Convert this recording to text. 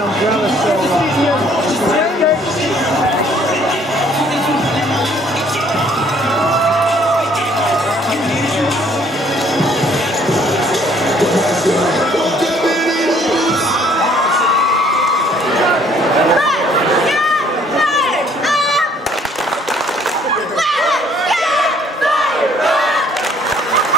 Umbrella so uh,